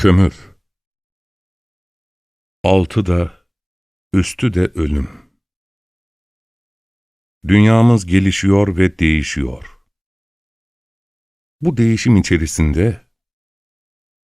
Kömür. Altı da, üstü de ölüm. Dünyamız gelişiyor ve değişiyor. Bu değişim içerisinde,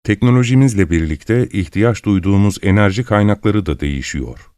teknolojimizle birlikte ihtiyaç duyduğumuz enerji kaynakları da değişiyor.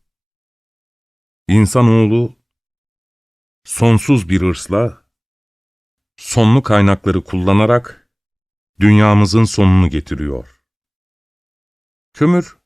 İnsanoğlu, sonsuz bir hırsla, sonlu kaynakları kullanarak, dünyamızın sonunu getiriyor. Kömür,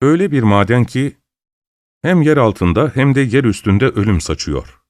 öyle bir maden ki, hem yer altında hem de yer üstünde ölüm saçıyor.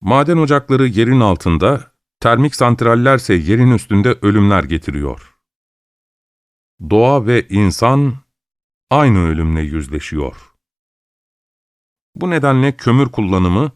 Maden ocakları yerin altında, termik santrallerse yerin üstünde ölümler getiriyor. Doğa ve insan aynı ölümle yüzleşiyor. Bu nedenle kömür kullanımı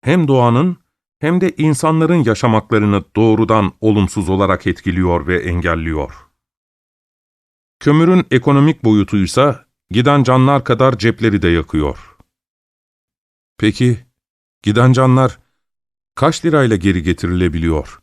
hem doğanın hem de insanların yaşamaklarını doğrudan olumsuz olarak etkiliyor ve engelliyor. Kömürün ekonomik boyutuysa giden canlar kadar cepleri de yakıyor. Peki, giden canlar kaç lirayla geri getirilebiliyor?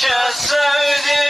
just so